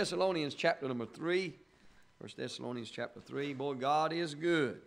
Thessalonians chapter number 3. First Thessalonians chapter 3. Boy, God is good.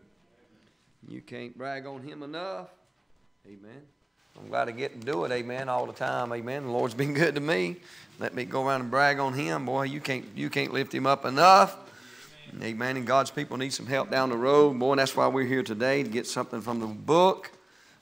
You can't brag on him enough. Amen. I'm glad I get to do it, amen, all the time, amen. The Lord's been good to me. Let me go around and brag on him. Boy, you can't you can't lift him up enough. Amen. And God's people need some help down the road. Boy, and that's why we're here today to get something from the book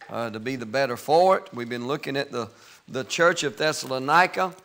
uh, to be the better for it. We've been looking at the, the church of Thessalonica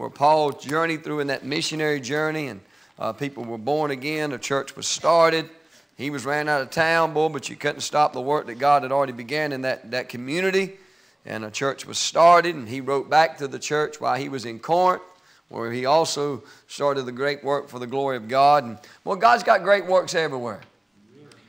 where Paul journeyed through in that missionary journey, and uh, people were born again. The church was started. He was ran out of town, boy, but you couldn't stop the work that God had already began in that, that community. And a church was started, and he wrote back to the church while he was in Corinth, where he also started the great work for the glory of God. And well, God's got great works everywhere.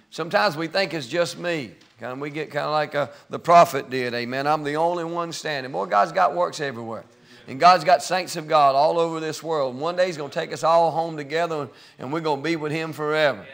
Sometimes we think it's just me. Of, we get kind of like uh, the prophet did, amen. I'm the only one standing. Boy, God's got works everywhere. And God's got saints of God all over this world. One day He's going to take us all home together and we're going to be with Him forever.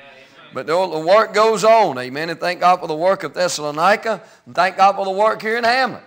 But the work goes on, amen. And thank God for the work of Thessalonica. And thank God for the work here in Hamlet.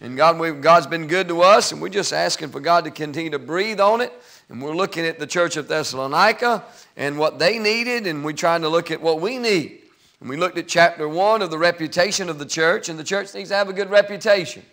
And God, we God's been good to us, and we're just asking for God to continue to breathe on it. And we're looking at the church of Thessalonica and what they needed, and we're trying to look at what we need. And we looked at chapter one of the reputation of the church, and the church needs to have a good reputation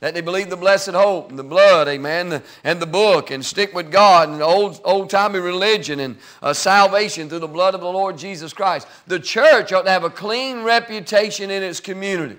that they believe the blessed hope and the blood, amen, and the book, and stick with God and old, old timey religion and uh, salvation through the blood of the Lord Jesus Christ. The church ought to have a clean reputation in its community.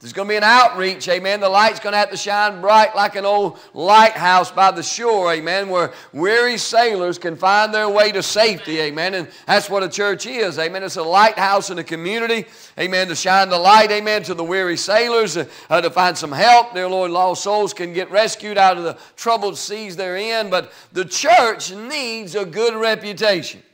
There's going to be an outreach, amen. The light's going to have to shine bright like an old lighthouse by the shore, amen, where weary sailors can find their way to safety, amen. And that's what a church is, amen. It's a lighthouse in a community, amen, to shine the light, amen, to the weary sailors, uh, uh, to find some help. Dear Lord, lost souls can get rescued out of the troubled seas they're in. But the church needs a good reputation,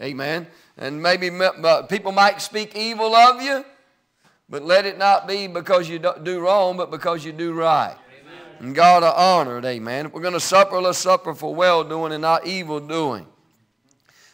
amen. And maybe people might speak evil of you. But let it not be because you do wrong, but because you do right. Amen. And God will honor it, amen. If we're going to suffer, let's suffer for well doing and not evil doing.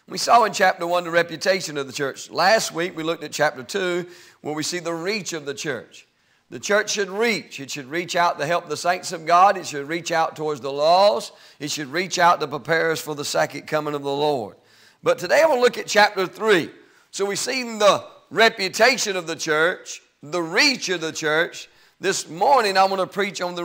We saw in chapter 1 the reputation of the church. Last week we looked at chapter 2 where we see the reach of the church. The church should reach. It should reach out to help the saints of God. It should reach out towards the lost. It should reach out to prepare us for the second coming of the Lord. But today I want to look at chapter 3. So we've seen the reputation of the church the reach of the church, this morning I want to preach on the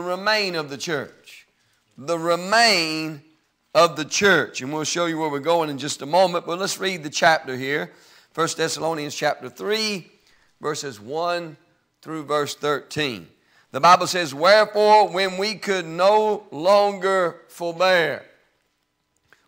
remain of the church. The remain of the church. And we'll show you where we're going in just a moment, but let's read the chapter here. 1 Thessalonians chapter 3, verses 1 through verse 13. The Bible says, Wherefore, when we could no longer forbear,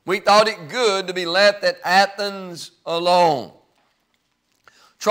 we thought it good to be left at Athens alone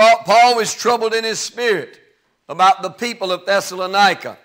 Paul was troubled in his spirit about the people of Thessalonica.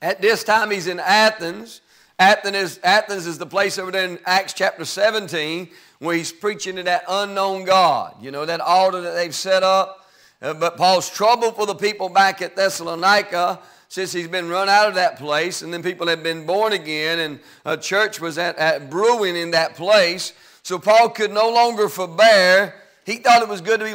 At this time, he's in Athens. Athens is, Athens is the place over there in Acts chapter 17 where he's preaching to that unknown God. You know, that altar that they've set up. Uh, but Paul's troubled for the people back at Thessalonica since he's been run out of that place. And then people had been born again, and a church was at, at brewing in that place. So Paul could no longer forbear he thought it was good to be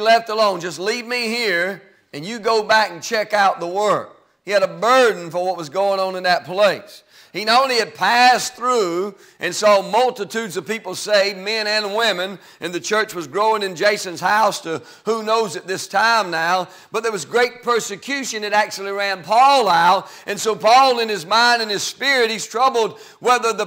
left alone. Just leave me here and you go back and check out the work. He had a burden for what was going on in that place. He not only had passed through and saw multitudes of people saved, men and women, and the church was growing in Jason's house to who knows at this time now, but there was great persecution that actually ran Paul out. And so, Paul, in his mind and his spirit, he's troubled whether the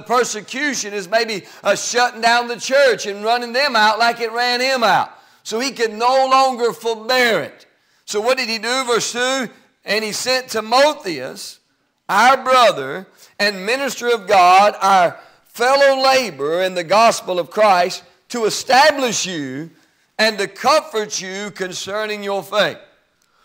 persecution is maybe uh, shutting down the church and running them out like it ran him out so he could no longer forbear it. So what did he do? Verse 2 And he sent Timotheus, our brother and minister of God, our fellow laborer in the gospel of Christ, to establish you and to comfort you concerning your faith.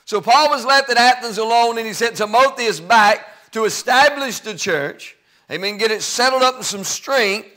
So Paul was left at Athens alone, and he sent Timotheus back to establish the church, amen, get it settled up in some strength,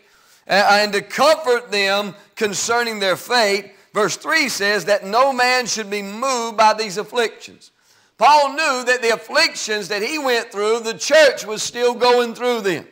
uh, and to comfort them concerning their faith verse 3 says that no man should be moved by these afflictions. Paul knew that the afflictions that he went through, the church was still going through them.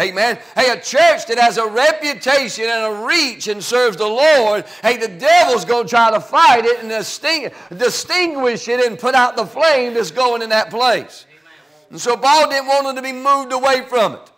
Amen. Hey, a church that has a reputation and a reach and serves the Lord, hey, the devil's going to try to fight it and distinguish it and put out the flame that's going in that place. And so Paul didn't want them to be moved away from it.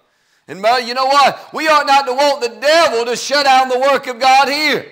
And you know what? We ought not to want the devil to shut down the work of God here.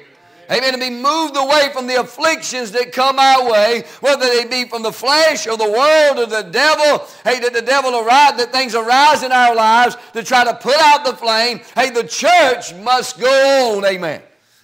Amen. To be moved away from the afflictions that come our way, whether they be from the flesh or the world or the devil. Hey, that the devil arise, that things arise in our lives to try to put out the flame. Hey, the church must go on. Amen.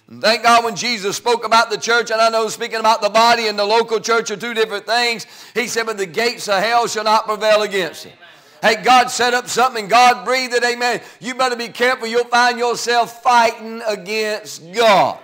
And thank God when Jesus spoke about the church, and I know speaking about the body and the local church are two different things. He said, But the gates of hell shall not prevail against it. Hey, God set up something, God breathed it, amen. You better be careful. You'll find yourself fighting against God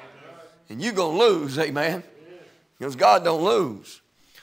and you're going to lose, amen. Because God don't lose.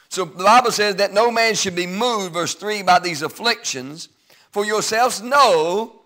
So the Bible says that no man should be moved, verse 3, by these afflictions. For yourselves know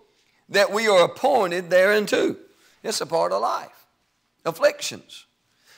that we are appointed thereunto. It's a part of life. Afflictions.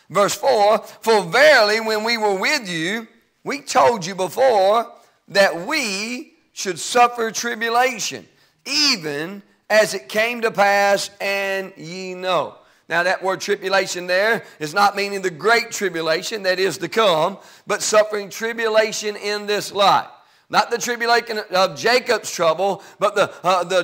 Verse 4, For verily when we were with you, we told you before that we should suffer tribulation, even as it came to pass, and ye know. Now, that word tribulation there is not meaning the great tribulation that is to come, but suffering tribulation in this life. Not the tribulation of Jacob's trouble, but the, uh, the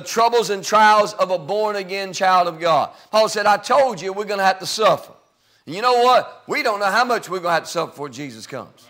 troubles and trials of a born again child of God. Paul said, I told you we're going to have to suffer. And you know what? We don't know how much we're going to have to suffer before Jesus comes.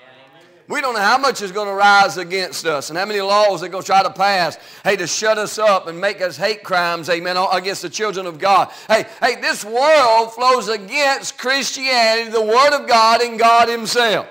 We don't know how much is going to rise against us and how many laws they're going to try to pass, hey, to shut us up and make us hate crimes, amen, against the children of God. Hey, hey, this world flows against Christianity, the Word of God, and God Himself.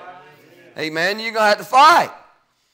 Amen. You're going to have to fight.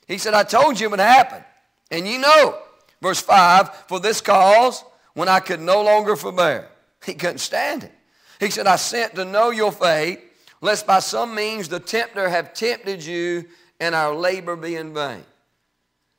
He said, I told you it would happen. And you know, verse 5, for this cause, when I could no longer forbear, he couldn't stand it. He said, I sent to know your fate lest by some means the tempter have tempted you and our labor be in vain.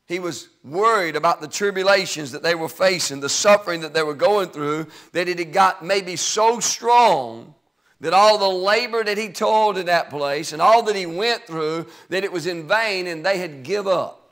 He was worried about the tribulations that they were facing, the suffering that they were going through, that it had got maybe so strong that all the labor that he toiled in that place and all that he went through, that it was in vain and they had give up.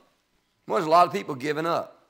Well, there's a lot of people giving up.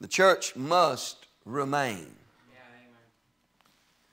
The church must remain.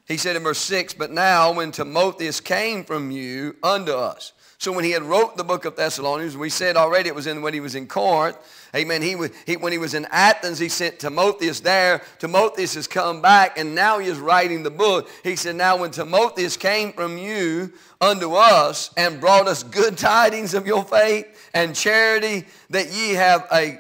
He said in verse 6, But now when Timotheus came from you unto us. So when he had wrote the book of Thessalonians, we said already it was in when he was in Corinth. Amen. He, he, when he was in Athens, he sent Timotheus there. Timotheus has come back, and now he is writing the book. He said, Now when Timotheus came from you unto us and brought us good tidings of your faith and charity, that ye have, a,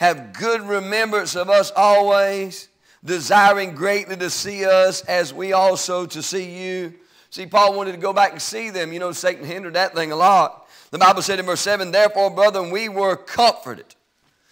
have good remembrance of us always desiring greatly to see us as we also to see you. See, Paul wanted to go back and see them. You know, Satan hindered that thing a lot. The Bible said in verse 7, Therefore, brethren, we were comforted.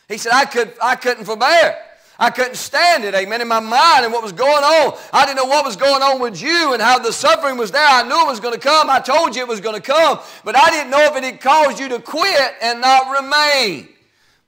He said, I, could, I couldn't forbear. I couldn't stand it, amen, in my mind and what was going on. I didn't know what was going on with you and how the suffering was there. I knew it was going to come. I told you it was going to come. But I didn't know if it had caused you to quit and not remain.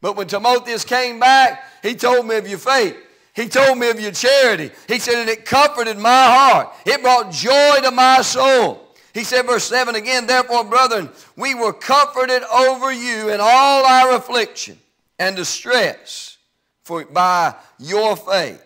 But when Timotheus came back, he told me of your faith. He told me of your charity. He said, and it comforted my heart. It brought joy to my soul. He said, verse 7 again, therefore, brethren, we were comforted over you in all our affliction and distress for, by your faith.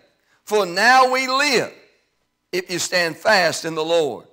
For now we live if you stand fast in the Lord.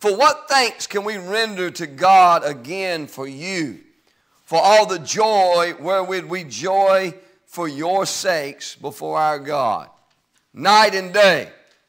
For what thanks can we render to God again for you? For all the joy wherewith we joy for your sakes before our God, night and day,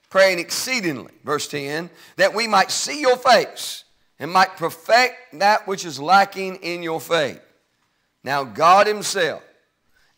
praying exceedingly, verse 10, that we might see your face and might perfect that which is lacking in your faith. Now, God Himself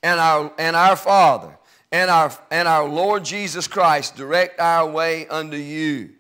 and our, and our Father and our, and our Lord Jesus Christ direct our way unto you.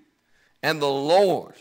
And the Lord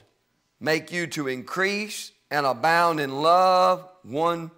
make you to increase and abound in love one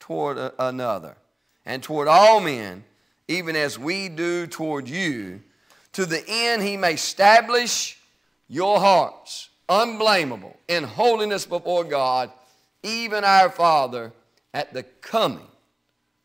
toward another and toward all men, even as we do toward you, to the end he may establish your hearts unblameable in holiness before God, even our Father, at the coming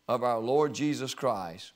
of our Lord Jesus Christ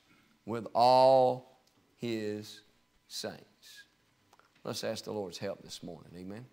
with all his saints. Let's ask the Lord's help this morning. Amen.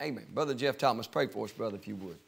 Amen. Brother Jeff Thomas, pray for us, brother, if you would.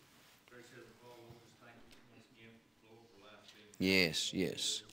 Yes, yes.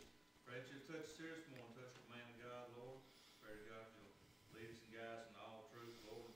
Pray that you'll touch serious more, touch the man of God, Lord. Pray to God you'll lead us and guide us in all truth, Lord.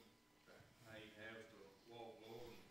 How you have us to walk, Lord, and,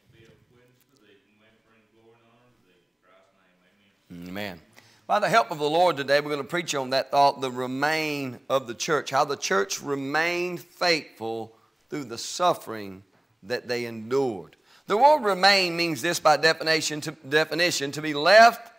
and be a witness to thee. And may bring glory and honor to thee. In Christ's name, amen. Amen. By the help of the Lord today, we're going to preach on that thought the remain of the church, how the church remained faithful through the suffering that they endured. The word remain means this by definition to, definition to be left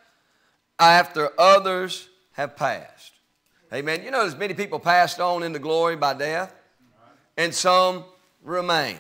after others have passed. Amen. You know, there's many people passed on into glory by death, and some remain.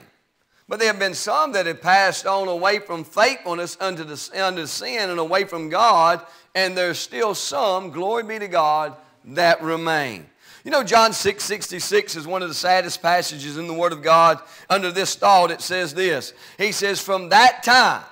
But there have been some that have passed on away from faithfulness unto, the, unto sin and away from God, and there's still some, glory be to God, that remain. You know, John 6 66 is one of the saddest passages in the Word of God. Under this thought, it says this He says, From that time,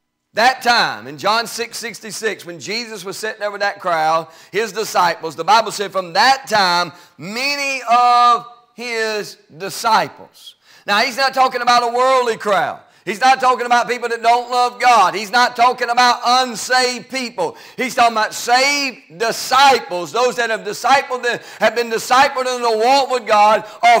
that time, in John 6 66, when Jesus was sitting with that crowd, his disciples, the Bible said, From that time, many of his disciples now, he's not talking about a worldly crowd. He's not talking about people that don't love God. He's not talking about unsaved people. He's talking about saved disciples, those that have discipled, have been discipled in the walk with God, are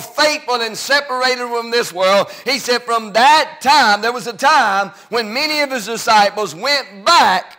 faithful and separated from this world. He said, from that time, there was a time when many of his disciples went back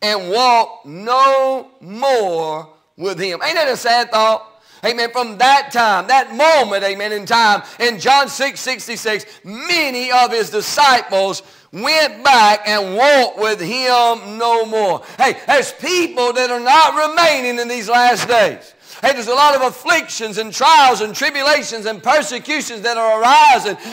and walked no more with him. Ain't that a sad thought? Amen. From that time, that moment, amen, in time, in John 6 66, many of his disciples went back and walked with him no more. Hey, there's people that are not remaining in these last days. Hey, there's a lot of afflictions and trials and tribulations and persecutions that are arising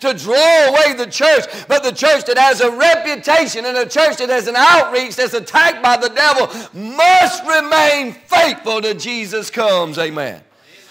to draw away the church. But the church that has a reputation and a church that has an outreach that's attacked by the devil must remain faithful to Jesus comes. Amen.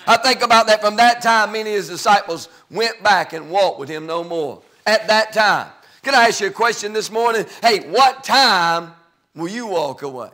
I think about that from that time, many of his disciples went back and walked with him no more. At that time. Can I ask you a question this morning? Hey, what time will you walk away?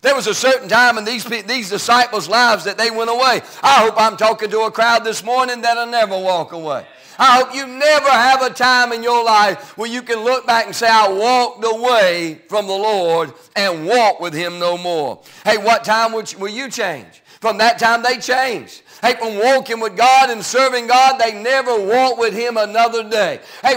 There was a certain time in these, these disciples' lives that they went away. I hope I'm talking to a crowd this morning that'll never walk away. I hope you never have a time in your life where you can look back and say, I walked away from the Lord and walk with Him no more. Hey, what time will you change? From that time, they changed. Hey, from walking with God and serving God, they never walked with Him another day. Hey,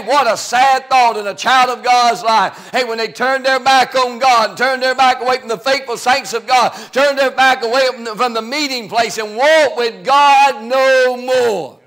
what a sad thought in a child of God's life. Hey, when they turned their back on God, turned their back away from the faithful saints of God, turned their back away from the, from the meeting place and walked with God no more.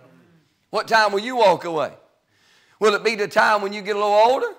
What time will you walk away? Will it be the time when you get a little older?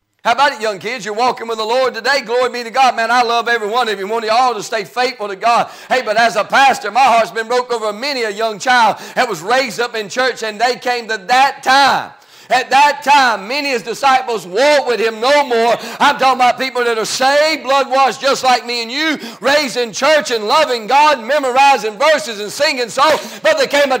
How about it, young kids? You're walking with the Lord today. Glory be to God. Man, I love every one of you. Want you all to stay faithful to God. Hey, but as a pastor, my heart's been broke over many a young child that was raised up in church, and they came to that time. At that time, many of his disciples walked with him no more. I'm talking about people that are saved, blood washed, just like me and you, raised in church and loving God, memorizing verses and singing songs. But there came a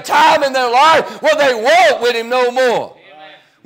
time in their life where they walked with him no more.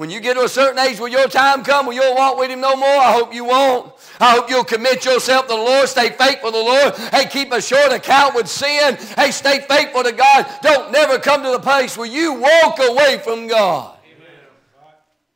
When you get to a certain age, will your time come? Will you walk with him no more? I hope you won't. I hope you'll commit yourself to the Lord. Stay faithful to the Lord. Hey, keep a short account with sin. Hey, stay faithful to God. Don't never come to the place where you walk away from God. Amen.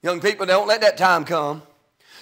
Young people, don't let that time come.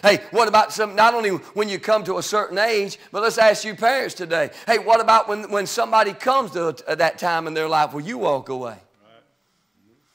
Hey, what about some, not only when you come to a certain age, but let's ask you parents today. Hey, what about when, when somebody comes to uh, that time in their life where you walk away?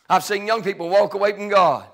I've seen young people walk away from God.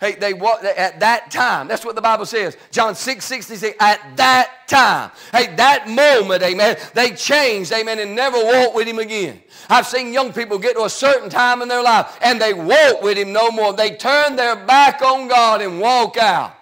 Hey, they walked at that time. That's what the Bible says. John 6 66, at that time. Hey, that moment, amen, they changed, amen, and never walked with him again. I've seen young people get to a certain time in their life and they walk with him no more. They turn their back on God and walk out.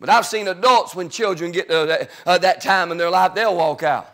But I've seen adults when children get to that, uh, that time in their life, they'll walk out.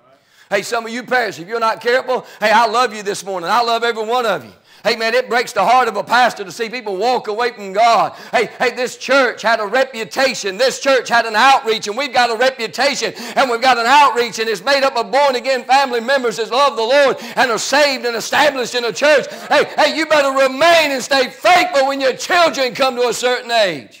Hey, some of you parents, if you're not careful, hey, I love you this morning. I love every one of you. Hey, man, it breaks the heart of a pastor to see people walk away from God. Hey, hey, this church had a reputation. This church had an outreach, and we've got a reputation, and we've got an outreach, and it's made up of born again family members that love the Lord and are saved and established in a church. Hey, hey, you better remain and stay faithful when your children come to a certain age.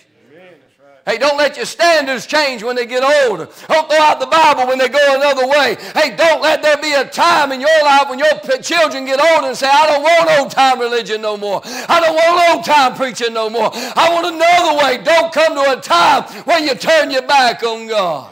Hey, don't let your standards change when they get older. Don't throw out the Bible when they go another way. Hey, don't let there be a time in your life when your children get older and say, I don't want old time religion no more. I don't want old time preaching no more. I want another way. Don't come to a time where you turn your back on God.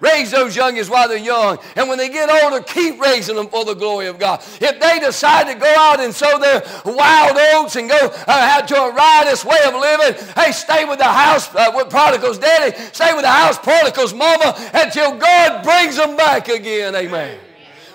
Raise those youngest while they're young. And when they get older, keep raising them for the glory of God. If they decide to go out and sow their wild oats and go uh, to a riotous way of living, hey, stay with the house uh, with prodigal's daddy. Stay with the house prodigal's mama until God brings them back again. Amen.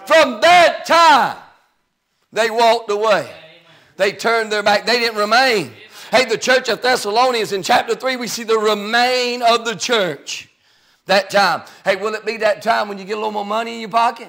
From that time, they walked away. They turned their back. They didn't remain. Hey, the church of Thessalonians in chapter 3, we see the remain of the church. That time. Hey, will it be that time when you get a little more money in your pocket?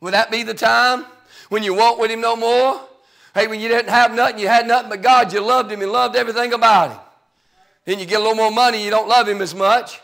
Will that be the time when you walk with Him no more? Hey, when you didn't have nothing, you had nothing but God, you loved Him, and loved everything about Him. Then you get a little more money, you don't love Him as much.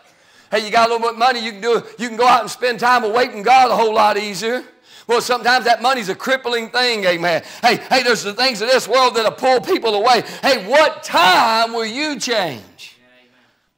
Hey, you got a little bit of money, you can do you can go out and spend time from God a whole lot easier. Well, sometimes that money's a crippling thing, amen. Hey, hey, there's the things of this world that'll pull people away. Hey, what time will you change?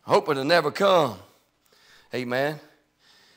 I hope it'll never come. Amen.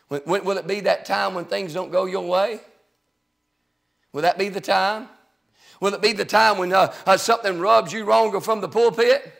When, when, will it be that time when things don't go your way? Will that be the time? Will it be the time when uh, uh, something rubs you wrong from the pulpit?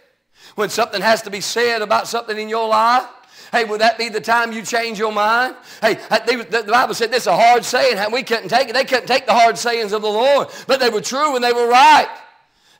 When something has to be said about something in your life? Hey, will that be the time you change your mind? Hey, uh, they, the Bible said this is a hard saying. We couldn't take it. They couldn't take the hard sayings of the Lord, but they were true and they were right.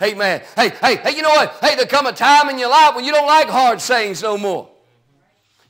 Amen. Hey, hey, hey, you know what? Hey, there come a time in your life when you don't like hard sayings no more.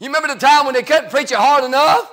You remember the time when they couldn't preach it hard enough?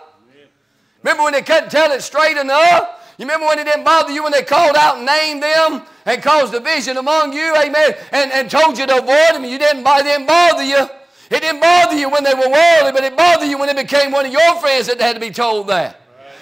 Remember when they couldn't tell it straight enough? You remember when it didn't bother you when they called out and named them and caused division among you, amen, and, and told you to avoid them? You didn't, it didn't bother you. It didn't bother you when they were worldly, but it bothered you when it became one of your friends that had to be told that.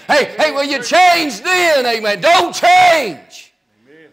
Right. Hey, hey, well, you change then, amen. Don't change. Amen.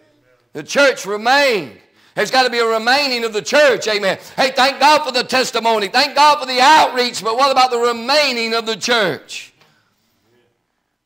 The church remained. There's got to be a remaining of the church. Amen. Hey, thank God for the testimony. Thank God for the outreach. But what about the remaining of the church?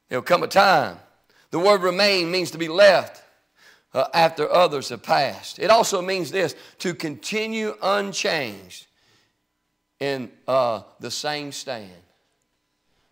There'll come a time. The word remain means to be left uh, after others have passed. It also means this to continue unchanged in uh, the same stand.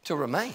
To remain.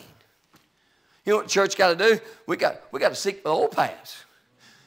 You know what church got to do? We got, we got to seek the old paths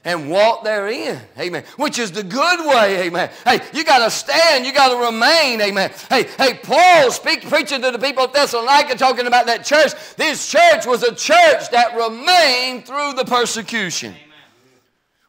and walk therein. Amen. Which is the good way. Amen. Hey, you got to stand. You got to remain. Amen. Hey, hey, Paul speak, preaching to the people of Thessalonica, talking about that church. This church was a church that remained through the persecution.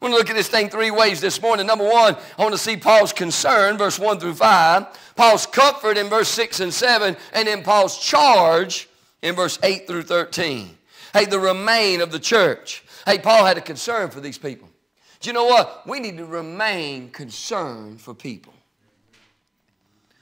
I want to look at this thing three ways this morning. Number one, I want to see Paul's concern, verse 1 through 5, Paul's comfort in verse 6 and 7, and then Paul's charge in verse 8 through 13. Hey, the remain of the church. Hey, Paul had a concern for these people. Do you know what? We need to remain concerned for people.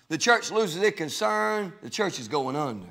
The church loses its concern, the church is going under.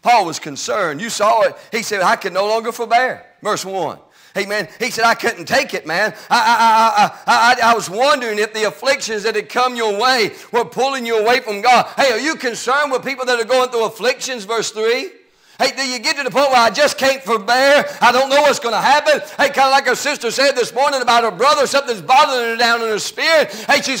Paul was concerned. You saw it. He said, I can no longer forbear. Verse 1. Amen. He said, I couldn't take it, man. I, I, I, I, I was wondering if the afflictions that had come your way were pulling you away from God. Hey, are you concerned with people that are going through afflictions? Verse 3. Hey, do you get to the point where I just can't forbear? I don't know what's going to happen. Hey, kind of like our sister said this morning about her brother, something's bothering her down in her spirit. Hey, she's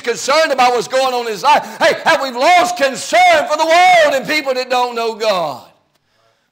concerned about what's going on in his life. Hey, have we lost concern for the world and people that don't know God?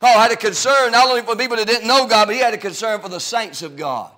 Paul had a concern not only for people that didn't know God, but he had a concern for the saints of God.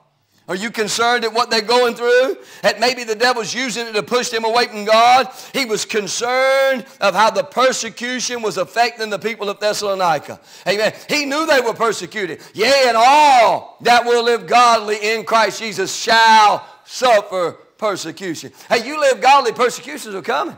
Are you concerned at what they're going through? That maybe the devil's using it to push them away from God? He was concerned of how the persecution was affecting the people of Thessalonica. Amen. He knew they were persecuted. Yea, and all that will live godly in Christ Jesus shall suffer persecution. Hey, you live godly, persecutions are coming.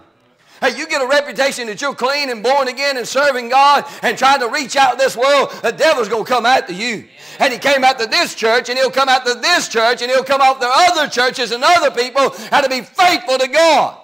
Hey, you get a reputation that you're clean and born again and serving God and trying to reach out this world, the devil's going to come after you. And he came after this church, and he'll come after this church, and he'll come after other churches and other people how to be faithful to God.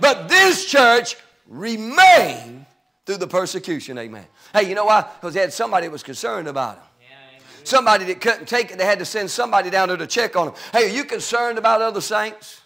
But this church remained through the persecution, amen. Hey, you know why? Because they had somebody that was concerned about them. Somebody that couldn't take it, they had to send somebody down there to check on them. Hey, are you concerned about other saints?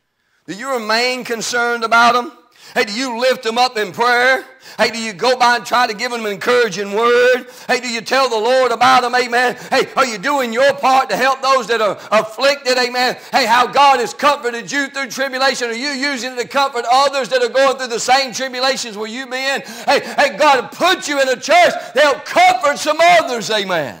Do you remain concerned about them? Hey, do you lift them up in prayer? Hey, do you go by and try to give them an encouraging word? Hey, do you tell the Lord about them? Amen. Hey, are you doing your part to help those that are afflicted? Amen. Hey, how God has comforted you through tribulation. Are you using it to comfort others that are going through the same tribulations where you've been? Hey, hey, God put you in a church that help comfort some others. Amen.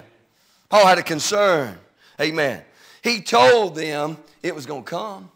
Paul had a concern. Amen. He told them it was going to come.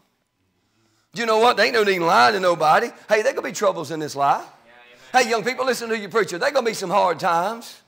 You know what? They ain't no need lying to nobody. Hey, there going to be troubles in this life. Hey, young people, listen to your preacher. There's going to be some hard times.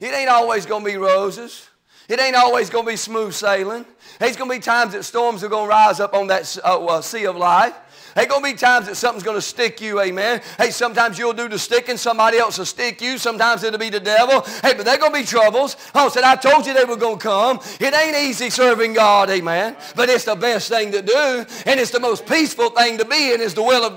It ain't always going to be roses. It ain't always going to be smooth sailing. There's going to be times that storms are going to rise up on that uh, uh, sea of life. There's going to be times that something's going to stick you, amen. Hey, sometimes you'll do the sticking, somebody else will stick you, sometimes it'll be the devil. Hey, but there's going to be troubles. Oh, said, I told you they were going to come. It ain't easy serving God, amen. But it's the best thing to do, and it's the most peaceful thing to be in is the will of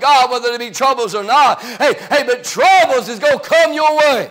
God, whether it be troubles or not. Hey, hey, but troubles is going to come your way.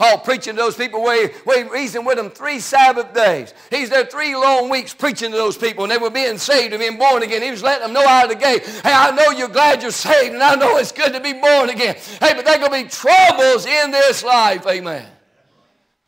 Paul preaching to those people where, he, where he's with them three Sabbath days. He's there three long weeks preaching to those people, and they were being saved and being born again. He was letting them know out of the gate, hey, I know you're glad you're saved, and I know it's good to be born again. Hey, but there going to be troubles in this life, amen.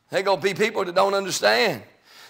There going to be people that don't understand.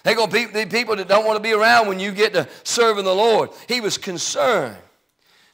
There going to be people that don't want to be around when you get to serving the Lord. He was concerned,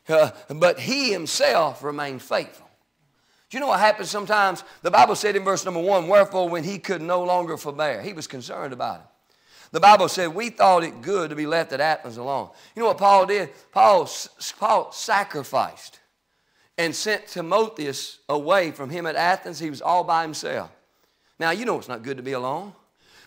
uh, but he himself remained faithful. Do you know what happens sometimes? The Bible said in verse number one, wherefore when he could no longer forbear, he was concerned about it. The Bible said, we thought it good to be left at Athens alone. You know what Paul did? Paul, Paul sacrificed and sent Timotheus away from him at Athens. He was all by himself. Now, you know it's not good to be alone.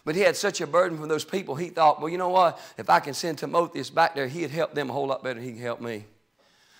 But he had such a burden from those people, he thought, well, you know what? If I can send Timotheus back there, he'd help them a whole lot better than he can help me.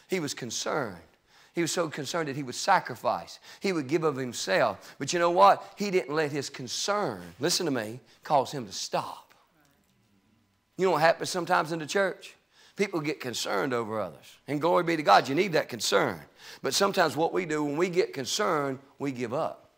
He was concerned. He was so concerned that he would sacrifice. He would give of himself. But you know what? He didn't let his concern, listen to me, cause him to stop. You know what happens sometimes in the church? People get concerned over others. And glory be to God, you need that concern. But sometimes what we do when we get concerned, we give up.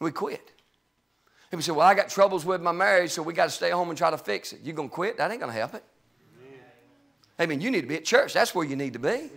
We quit. People say, Well, I got troubles with my marriage, so we got to stay home and try to fix it. You're going to quit? That ain't going to help it. I mean, you need to be at church. That's where you need to be.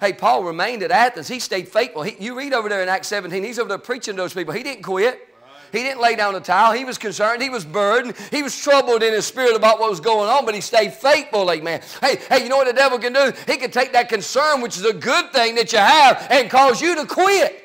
Hey, Paul remained at Athens. He stayed faithful. He, you read over there in Acts 17, he's over there preaching to those people. He didn't quit. He didn't lay down the towel. He was concerned. He was burdened. He was troubled in his spirit about what was going on, but he stayed faithful, amen. Hey, hey, you know what the devil can do? He can take that concern, which is a good thing that you have, and cause you to quit.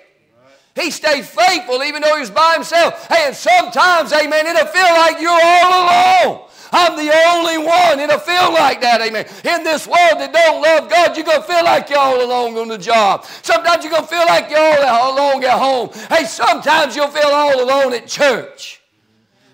He stayed faithful even though he was by himself. Hey, and sometimes, amen, it'll feel like you're all alone. I'm the only one. It'll feel like that, amen. In this world that don't love God, you're going to feel like you're all alone on the job. Sometimes you're going to feel like you're all alone at home. Hey, sometimes you'll feel all alone at church.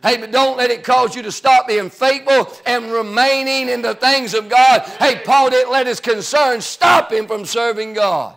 Hey, but don't let it cause you to stop being faithful and remaining in the things of God. Hey, Paul didn't let his concerns stop him from serving God.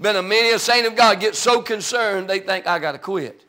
Been a many a saint of God get so concerned they think I got to quit.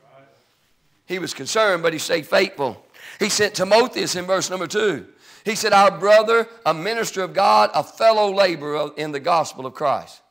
He was concerned, but he stayed faithful. He sent Timotheus in verse number two. He said, Our brother, a minister of God, a fellow laborer in the gospel of Christ,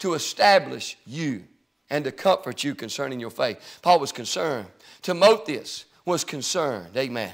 to establish you and to comfort you concerning your faith. Paul was concerned. Timotheus was concerned. Amen.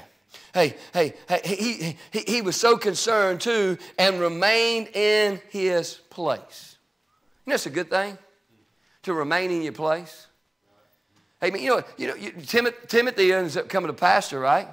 Hey, hey, hey he, he, he was so concerned too and remained in his place. You it's a good thing to remain in your place. Hey, you know, you know Timothy, Timothy ends up coming to pastor, right?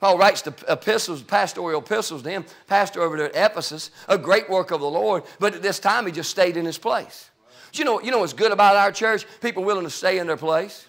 Paul writes the epistles, pastoral epistles to him, pastor over there at Ephesus, a great work of the Lord, but at this time he just stayed in his place. But you know, you know what's good about our church? People willing to stay in their place.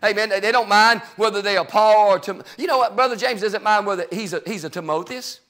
They, they don't mind whether they are Paul or Tim. You know what, Brother James doesn't mind whether he's a, he's a Timotheus.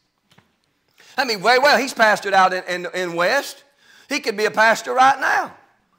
I mean, very well, he's pastored out in, in, in West. He could be a pastor right now.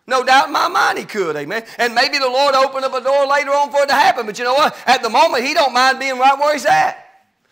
No doubt in my mind he could, amen. And maybe the Lord opened up a door later on for it to happen. But you know what? At the moment, he don't mind being right where he's at.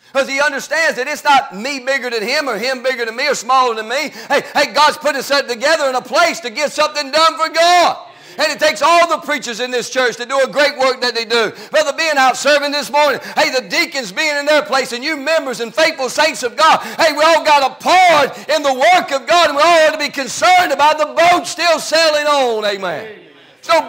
Because he understands that it's not me bigger than him or him bigger than me or smaller than me. Hey, hey, God's put us together in a place to get something done for God. And it takes all the preachers in this church to do a great work that they do. Brother, being out serving this morning, hey, the deacons being in their place, and you members and faithful saints of God, hey, we all got a part in the work of God, and we all ought to be concerned about the boat still sailing on. Amen. No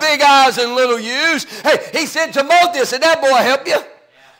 big eyes and little U's. Hey, he said to Timotheus, did that boy help you?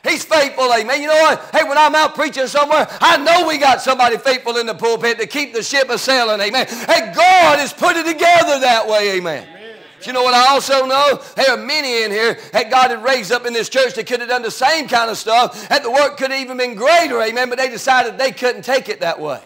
He's faithful, amen. You know what? Hey, when I'm out preaching somewhere, I know we got somebody faithful in the pulpit to keep the ship a sailing, amen. Hey, God has put it together that way, amen. But you know what I also know? There are many in here that God had raised up in this church that could have done the same kind of stuff, and the work could have even been greater, amen, but they decided they couldn't take it that way.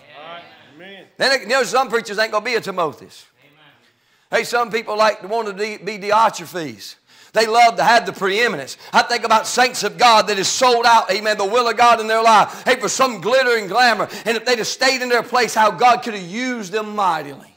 Amen. Then, you know, some preachers ain't going to be a Timotheus. Hey, some people like to want to be Diotrephes. They love to have the preeminence. I think about saints of God that is sold out, amen, the will of God in their life, hey, for some glitter and glamour. And if they'd have stayed in their place, how God could have used them mightily.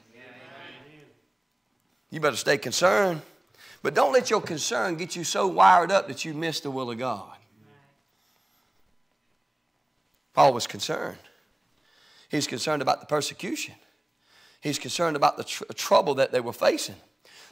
You better stay concerned. But don't let your concern get you so wired up that you miss the will of God. Paul was concerned. He's concerned about the persecution. He's concerned about the tr- trouble that they were facing.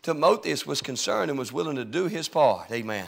Timotheus was concerned and was willing to do his part. Amen.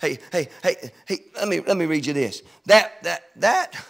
Hey, hey, hey, hey, let me, let me read you this. That, that, that.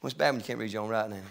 What's bad when you can't read your own writing?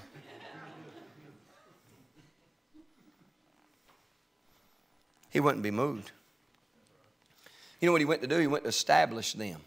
He wouldn't be moved. You know what he went to do? He went to establish them.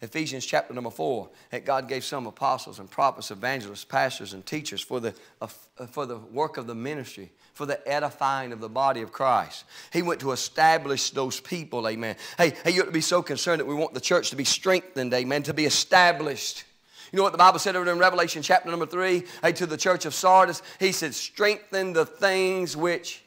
Ephesians chapter number four, that God gave some apostles and prophets, evangelists, pastors, and teachers for the, uh, for the work of the ministry, for the edifying of the body of Christ. He went to establish those people, amen. Hey, hey, you ought to be so concerned that we want the church to be strengthened, amen, to be established. You know what the Bible said over in Revelation chapter number three? Hey, to the church of Sardis, he said, strengthen the things which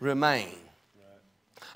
remain.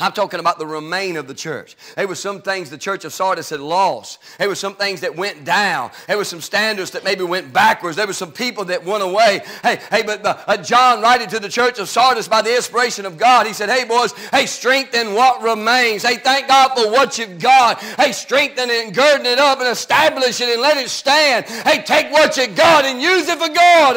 I'm talking about the remain of the church. There were some things the church of Sardis had lost. There were some things that went down. There were some standards that maybe went backwards. There were some people that went away. Hey, hey, but uh, John writing to the church of Sardis by the inspiration of God, he said, hey, boys, hey, strengthen what remains. Hey, thank God for what you've got. Hey, strengthen it and girden it up and establish it and let it stand. Hey, take what you've got and use it for God.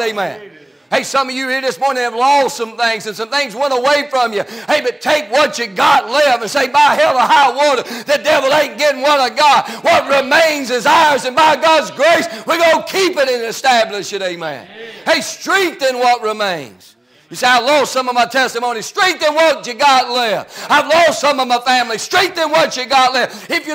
Amen. Hey, some of you here this morning have lost some things and some things went away from you. Hey, but take what you got left and say, by hell or high water, the devil ain't getting what I got. What remains is ours, and by God's grace, we're going to keep it and establish it. Amen. Hey, strengthen what remains. You say, I lost some of my testimony. Strengthen what you got left. I've lost some of my family. Strengthen what you got left. If you're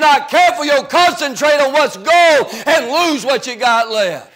not careful, you'll concentrate on what's gold and lose what you got left.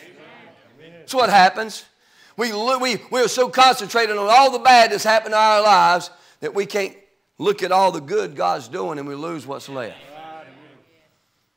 That's what happens. We, we, we are so concentrated on all the bad that's happened in our lives that we can't look at all the good God's doing and we lose what's left.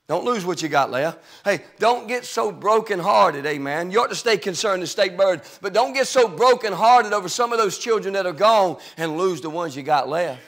Don't lose what you got left. Hey, don't get so brokenhearted, amen. You ought to stay concerned and stay burdened, but don't get so brokenhearted over some of those children that are gone and lose the ones you got left.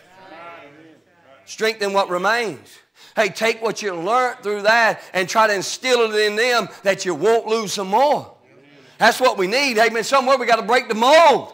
Strengthen what remains. Hey, take what you learned through that and try to instill it in them that you won't lose some more. That's what we need. Amen. Somewhere we got to break the mold.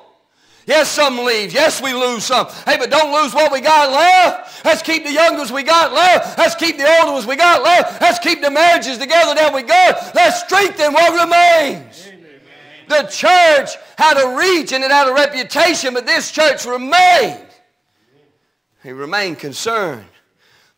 Yes, some leave. Yes, we lose some. Hey, but don't lose what we got left. Let's keep the young ones we got left. Let's keep the older ones we got left. Let's keep the marriages together that we got. Let's strengthen what remains. Amen. The church had a reach and it had a reputation, but this church remained. He remained concerned.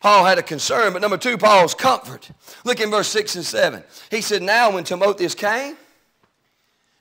Paul had a concern, but number two, Paul's comfort. Look in verse 6 and 7. He said, Now when Timotheus came,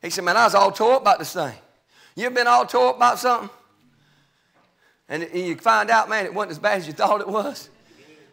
he said, Man, I was all tore up about this thing. You've been all tore up about something? And you find out, man, it wasn't as bad as you thought it was.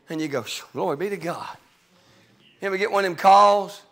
And you go, glory be to God. You we get one of them calls?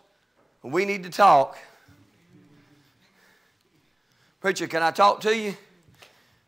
We need to talk. Preacher, can I talk to you?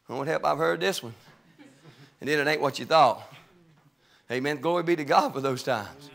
I want help. I've heard this one. And then it ain't what you thought. Amen. Glory be to God for those times.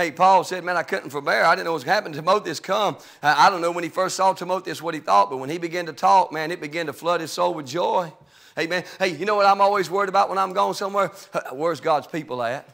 Hey, Paul said, Man, I couldn't forbear. I didn't know what was happening. Timotheus come. I don't know when he first saw Timotheus what he thought, but when he began to talk, man, it began to flood his soul with joy. Hey, man, hey, you know what I'm always worried about when I'm going somewhere? Where's God's people at?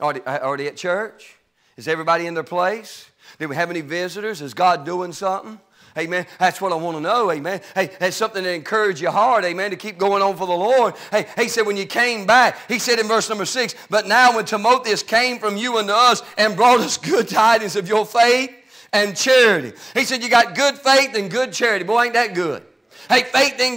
Are are they at church? Is everybody in their place? Do we have any visitors? Is God doing something? Amen. That's what I want to know. Amen. Hey, that's something to encourage your heart. Amen. To keep going on for the Lord. Hey, he said, when you came back, he said in verse number six, but now when Timotheus came from you unto us and brought us good tidings of your faith and charity. He said, you got good faith and good charity. Boy, ain't that good. Hey, faith in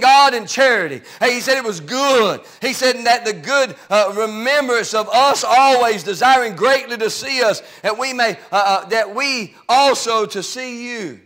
God and charity. Hey, he said it was good. He said that the good uh, remembrance of us always desiring greatly to see us, that we may, uh, uh, that we also to see you.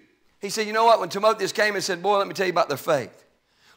He said, You know what? When Timotheus came and said, Boy, let me tell you about their faith.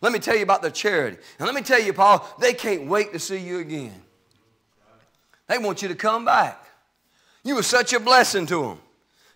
Let me tell you about their charity. And let me tell you, Paul, they can't wait to see you again. They want you to come back. You were such a blessing to them.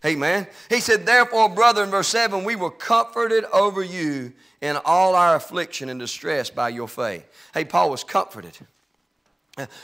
Amen. He said, Therefore, brother, in verse 7, we were comforted over you in all our affliction and distress by your faith. Hey, Paul was comforted.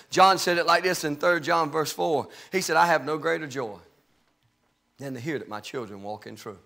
John said it like this in 3 John, verse 4. He said, I have no greater joy than to hear that my children walk in truth.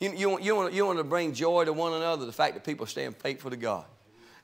You, you, you, want, you want to bring joy to one another, the fact that people stand faithful to God.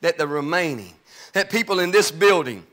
That the remaining, that people in this building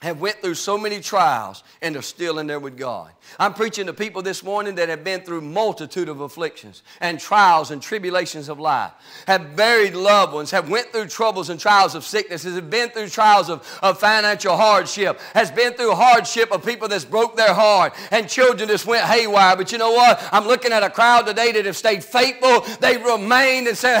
have went through so many trials and they're still in there with God. I'm preaching to people this morning that have been through multitude of afflictions and trials and tribulations of life, have buried loved ones, have went through troubles and trials of sickness, have been through trials of, of financial hardship, has been through hardship of people that's broke their heart and children just went haywire. But you know what? I'm looking at a crowd today that have stayed faithful. They remained and said,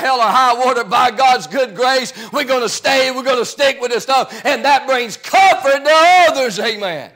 hell or high water, by God's good grace, we're going to stay, we're going to stick with this stuff. And that brings comfort others. Amen.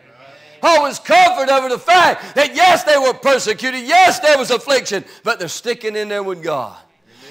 I was comforted over the fact that yes, they were persecuted, yes, there was affliction, but they're sticking in there with God.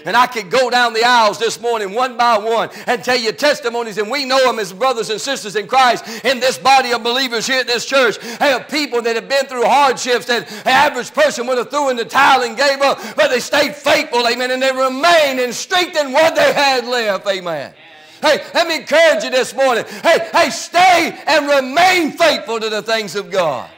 And I could go down the aisles this morning one by one and tell you testimonies, and we know them as brothers and sisters in Christ in this body of believers here at this church. Have people that have been through hardships that an average person would have threw in the towel and gave up, but they stayed faithful, amen, and they remained and strengthened what they had left, amen. Hey, let me encourage you this morning. Hey, hey, stay and remain faithful to the things of God.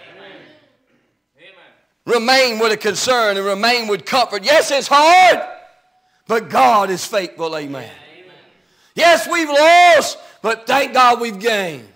Remain with a concern and remain with comfort. Yes, it's hard, but God is faithful. Amen. Yes, we've lost, but thank God we've gained.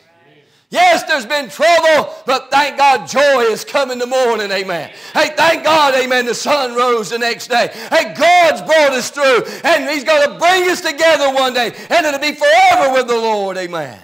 Yes, there's been trouble, but thank God joy is coming the morning, amen. Hey, thank God, amen, the sun rose the next day. Hey, God's brought us through, and He's going to bring us together one day, and it'll be forever with the Lord, amen.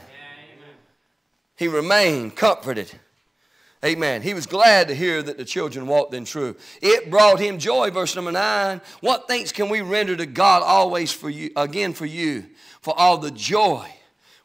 He remained comforted. Amen. He was glad to hear that the children walked in truth. It brought him joy, verse number nine. What thanks can we render to God always for you, again for you, for all the joy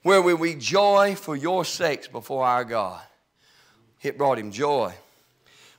where will we rejoice for your sakes before our God. It brought him joy.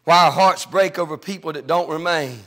Why our hearts break over people that don't remain,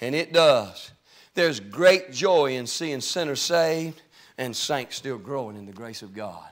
and it does. There's great joy in seeing sinners saved and saints still growing in the grace of God.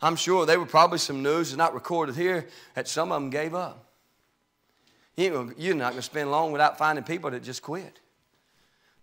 I'm sure there were probably some news that's not recorded here that some of them gave up. You're not going to spend long without finding people that just quit.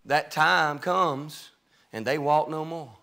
That time comes and they walk no more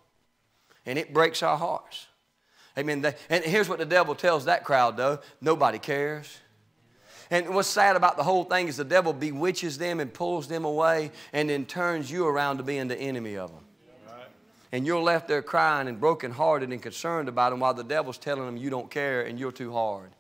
and it breaks our hearts. Amen. And here's what the devil tells that crowd, though nobody cares. And what's sad about the whole thing is the devil bewitches them and pulls them away and then turns you around to being the enemy of them. And you're left there crying and brokenhearted and concerned about them while the devil's telling them you don't care and you're too hard.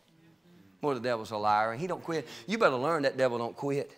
Well, the devil's a liar and he don't quit. You better learn that devil don't quit.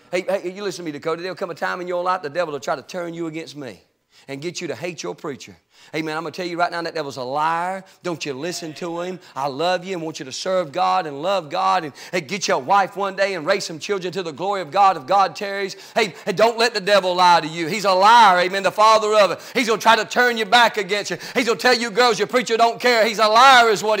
Hey, hey, you listen to me, Dakota. There'll come a time in your life the devil will try to turn you against me and get you to hate your preacher. Amen. I'm going to tell you right now that devil's a liar. Don't you listen to him. I love you and want you to serve God and love God and get your wife one day and raise some children to the glory of God if God tarries. Hey, hey, don't let the devil lie to you. He's a liar. Amen. The father of it. He's going to try to turn you back against you. He's going to tell you girls your preacher don't care. He's a liar is what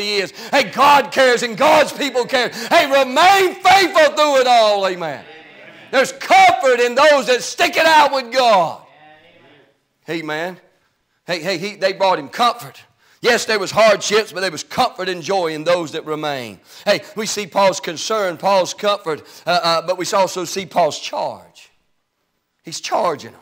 he is. Hey, God cares and God's people care. Hey, remain faithful through it all. Amen. There's comfort in those that stick it out with God. Hey, man. Hey, hey, he, they brought him comfort. Yes, there was hardships, but there was comfort and joy in those that remain. Hey, we see Paul's concern, Paul's comfort, uh, uh, but we also see Paul's charge. He's charging them.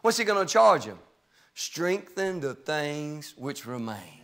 What's he going to charge them? Strengthen the things which remain.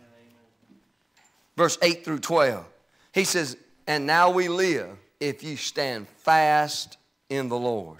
Verse 8 through 12. He says, And now we live if you stand fast in the Lord.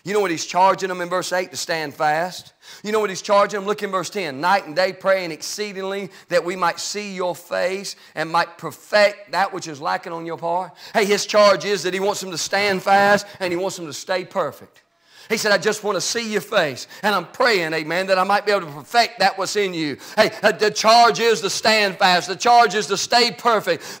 You know what he's charging them in verse 8 to stand fast? You know what he's charging them? Look in verse 10. Night and day praying exceedingly that we might see your face and might perfect that which is lacking on your part. Hey, his charge is that he wants them to stand fast and he wants them to stay perfect. He said, I just want to see your face. And I'm praying, amen, that I might be able to perfect that what's in you. Hey, uh, the charge is to stand fast. The charge is to stay perfect.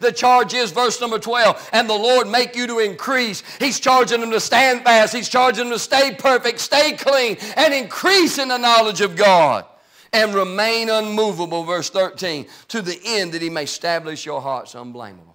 The charge is, verse number 12, and the Lord make you to increase. He's charging them to stand fast. He's charging them to stay perfect, stay clean, and increase in the knowledge of God. And remain unmovable, verse 13, to the end that he may establish your hearts unblameable.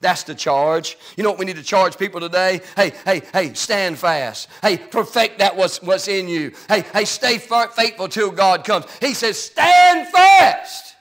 That's the charge. You know what we need to charge people today? Hey, hey, hey, stand fast. Hey, perfect that what's, what's in you. Hey, hey, stay faithful till God comes. He says, stand fast.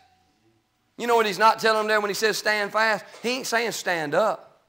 You know what he's not telling them there when he says stand fast? He ain't saying stand up.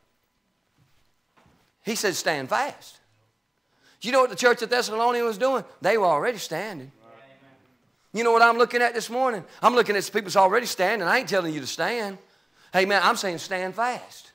He says stand fast. You know what the church at Thessalonians was doing? They were already standing. You know what I'm looking at this morning? I'm looking at people that's already standing. I ain't telling you to stand. Hey, man, I'm saying stand fast.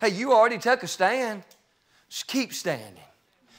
Hey, you already took a stand. Just keep standing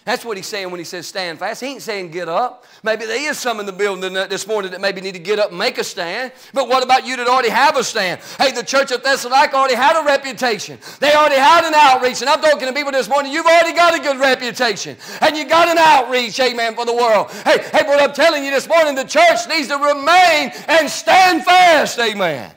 That's what he's saying when he says stand fast. He ain't saying get up. Maybe there is some in the building this morning that maybe need to get up and make a stand. But what about you that already have a stand? Hey, the church of Thessalonica already had a reputation. They already had an outreach. And I'm talking to people this morning, you've already got a good reputation. And you got an outreach, amen, for the world. Hey, hey, but I'm telling you this morning, the church needs to remain and stand fast, amen.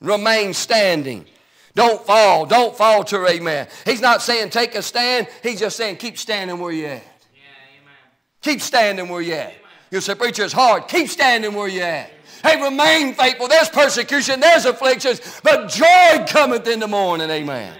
Remain standing. Don't fall. Don't falter, amen. He's not saying take a stand. He's just saying keep standing where you're at. Yeah, amen. Keep standing where you're at. You say, preacher, it's hard. Keep standing where you're at. Hey, remain faithful. There's persecution, there's afflictions, but joy cometh in the morning, amen.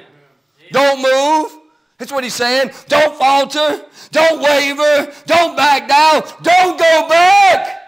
Don't move. That's what he's saying. Don't falter. Don't waver. Don't back down. Don't go back.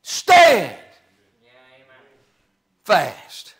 Stand. Fast.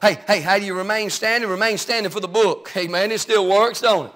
Hey, hey, how do you remain standing? Remain standing for the book. Hey, man, it still works, don't it?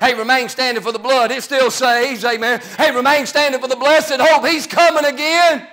Hey, remain standing for the blood. It still saves. Amen. Hey, remain standing for the blessed hope. He's coming again.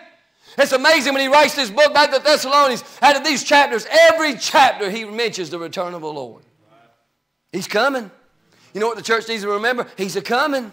It's amazing when he writes this book back to Thessalonians. Out of these chapters, every chapter he mentions the return of the Lord. He's coming. You know what the church needs to remember? He's a coming.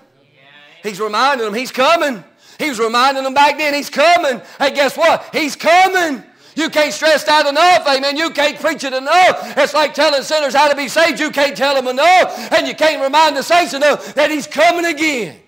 He's reminding them he's coming. He was reminding them back then he's coming. Hey, guess what? He's coming. You can't stress that enough, amen. You can't preach it enough. It's like telling sinners how to be saved. You can't tell them enough. And you can't remind the saints enough that He's coming again.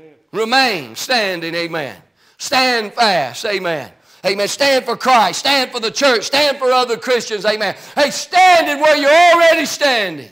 Amen. Remain standing, amen. Stand fast, amen. Amen. Stand for Christ. Stand for the church. Stand for other Christians. Amen. Hey, standing where you're already standing.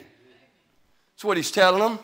That's what he's telling them.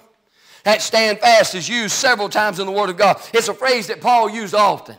That stand fast is used several times in the Word of God. It's a phrase that Paul used often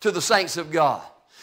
to the saints of God.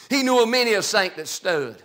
He knew of many a saint that stood.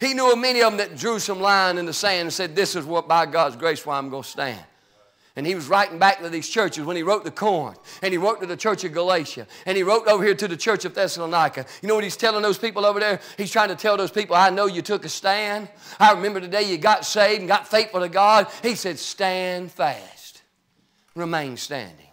He knew of many of them that drew some line in the sand and said, This is what by God's grace why I'm going to stand. And he was writing back to these churches when he wrote to Corinth, and he wrote to the church of Galatia, and he wrote over here to the church of Thessalonica. You know what he's telling those people over there? He's trying to tell those people, I know you took a stand. I remember the day you got saved and got faithful to God. He said, Stand fast, remain standing,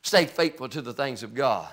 stay faithful to the things of God.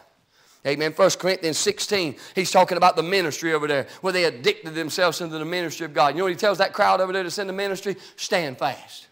Amen. 1 Corinthians 16, he's talking about the ministry over there, where they addicted themselves into the ministry of God. You know what he tells that crowd over there that's in the ministry? Stand fast.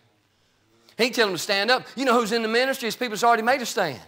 He telling them to stand up. You know who's in the ministry? It's people that's already made a stand.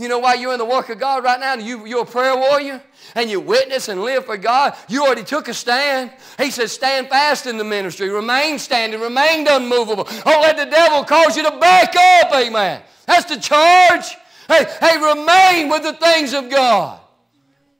You know why you're in the work of God right now? You, you're a prayer warrior and you witness and live for God. You already took a stand. He says, stand fast in the ministry. Remain standing. Remain unmovable. Don't let the devil cause you to back up. Amen. That's the charge. Hey, hey, remain with the things of God.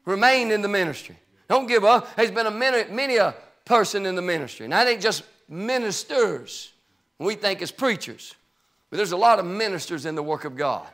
Remain in the ministry. Don't give up. There's been a many, many a person in the ministry. And that ain't just ministers. We think as preachers. But there's a lot of ministers in the work of God.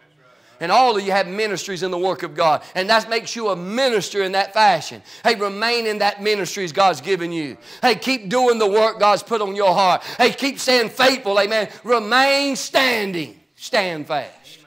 And all of you have ministries in the work of God. And that makes you a minister in that fashion. Hey, remain in that ministry God's given you. Hey, keep doing the work God's put on your heart. Hey, keep staying faithful. Amen. Remain standing. Stand fast.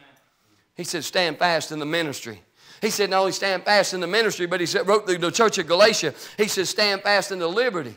He said, stand fast in the ministry. He said, not only stand fast in the ministry, but he said, wrote the, the church of Galatia, he said, stand fast in the liberty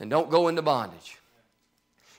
and don't go into bondage.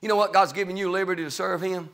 You know what? God's given you liberty to serve Him.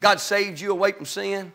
God saved you away from sin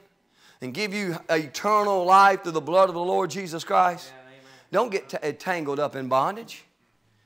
and give you eternal life through the blood of the Lord Jesus Christ. Yeah, don't get tangled up in bondage.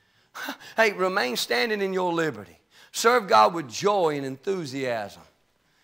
hey, remain standing in your liberty. Serve God with joy and enthusiasm.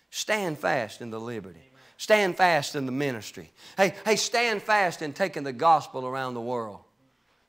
Stand fast in the liberty. Stand fast in the ministry. Hey, hey, stand fast in taking the gospel around the world.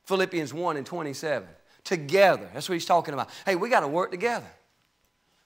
Philippians 1 and 27. Together. That's what he's talking about. Hey, we got to work together.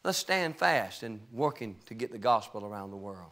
Let's stand fast in working to get the gospel around the world.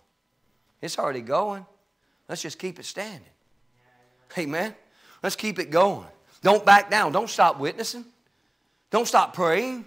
It's already going. Let's just keep it standing. Amen. Let's keep it going. Don't back down. Don't stop witnessing. Don't stop praying.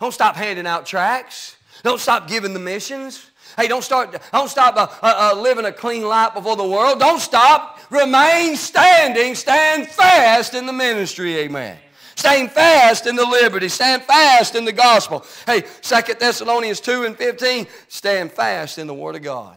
Don't stop handing out tracts. Don't stop giving the missions. Hey, don't start. Don't stop uh, uh, uh, living a clean life before the world. Don't stop. Remain standing. Stand fast in the ministry. Amen. Stand fast in the liberty. Stand fast in the gospel. Hey, Second Thessalonians 2 and 15, stand fast in the Word of God.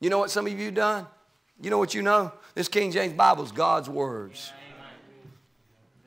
You know what some of you done? You know what you know? This King James Bible is God's words.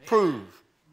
Prove,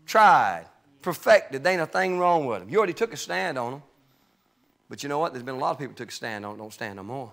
tried, perfected. There ain't a thing wrong with them. You already took a stand on them. But you know what? There's been a lot of people took a stand on don't stand no more.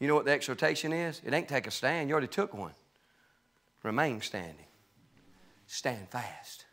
You know what the exhortation is? It ain't take a stand. You already took one. Remain standing. Stand fast.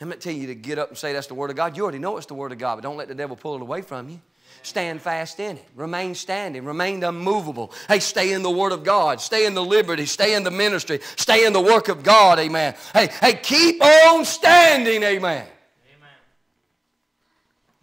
I'm not telling you to get up and say that's the Word of God. You already know it's the Word of God, but don't let the devil pull it away from you. Stand fast in it. Remain standing. Remain unmovable. Hey, stay in the Word of God. Stay in the liberty. Stay in the ministry. Stay in the work of God. Amen. Hey, hey, keep on standing. Amen.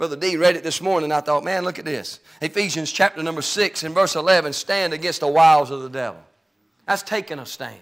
Brother D read it this morning. I thought, man, look at this. Ephesians chapter number 6 and verse 11 stand against the wiles of the devil. That's taking a stand.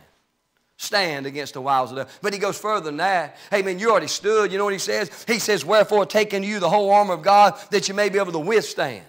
Stand against the wiles of the devil. But he goes further than that. Hey, man, you already stood. You know what he says? He says, Wherefore, taking you the whole armor of God that you may be able to withstand.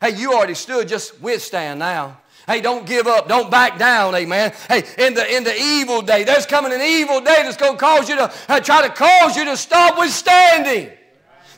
Hey, you already stood. Just withstand now. Hey, don't give up. Don't back down, amen. Hey, in the, in the evil day, there's coming an evil day that's going to cause you to uh, try to cause you to stop withstanding.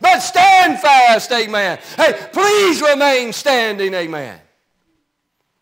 But stand fast, amen. Hey, please remain standing, amen.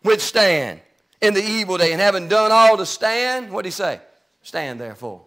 Withstand in the evil day. And having done all to stand, what did he say? Stand therefore.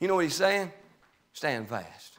You know what he's saying? Stand fast.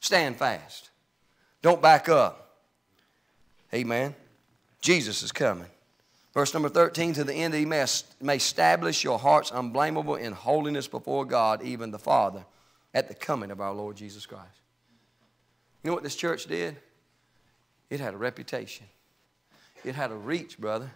Stand fast. Don't back up. Amen. Jesus is coming. Verse number 13, to the end that he may, may establish your hearts unblameable in holiness before God, even the Father, at the coming of our Lord Jesus Christ. You know what this church did? It had a reputation. It had a reach, brother,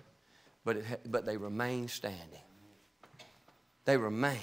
but, it had, but they remained standing. They remained.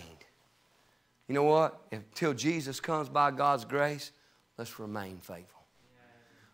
You know what? Until Jesus comes by God's grace, let's remain faithful.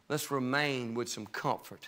Let's remain with some comfort.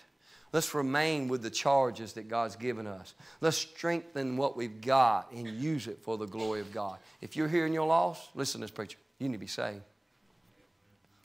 Let's remain with the charges that God's given us. Let's strengthen what we've got and use it for the glory of God. If you're here and you're lost, listen to this preacher. You need to be saved.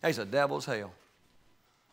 There's a devil's hell.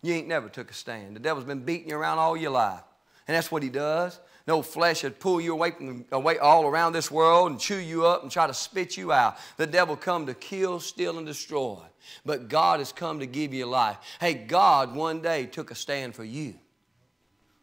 You ain't never took a stand. The devil's been beating you around all your life. And that's what he does. No flesh would pull you away, from, away all around this world and chew you up and try to spit you out. The devil come to kill, steal, and destroy. But God has come to give you life. Hey, God one day took a stand for you.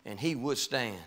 And he would stand.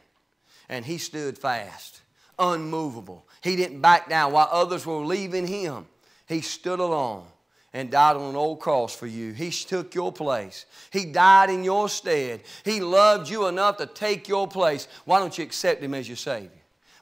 And he stood fast, unmovable. He didn't back down. While others were leaving him, he stood alone and died on an old cross for you. He took your place. He died in your stead. He loved you enough to take your place. Why don't you accept Him as your Savior?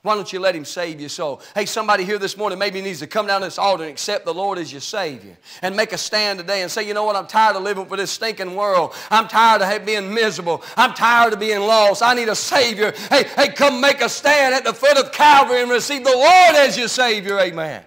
Why don't you let Him save your soul? Hey, somebody here this morning maybe needs to come down to this altar and accept the Lord as your Savior and make a stand today and say, you know what, I'm tired of living for this stinking world. I'm tired of being miserable. I'm tired of being lost. I need a Savior. Hey, hey, come make a stand at the foot of Calvary and receive the Lord as your Savior. Amen.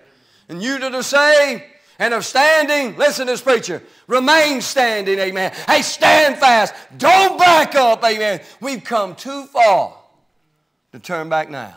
And you that are saved, and of standing, listen to this preacher, remain standing, amen. Hey, stand fast. Don't back up, amen. We've come too far to turn back now.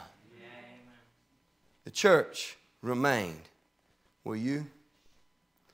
The church remained. Will you?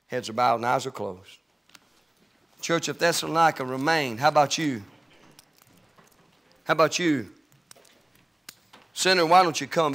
Heads are bowed and eyes are closed. Church of Thessalonica remained. How about you? How about you? Sinner, why don't you come?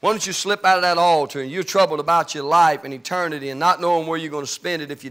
Why don't you slip out of that altar and you're troubled about your life and eternity and not knowing where you're going to spend it if you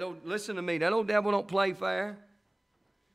old, listen to me, that old devil don't play fair.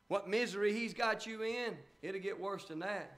What misery he's got you in, it'll get worse than that.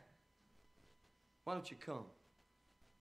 Why don't you come?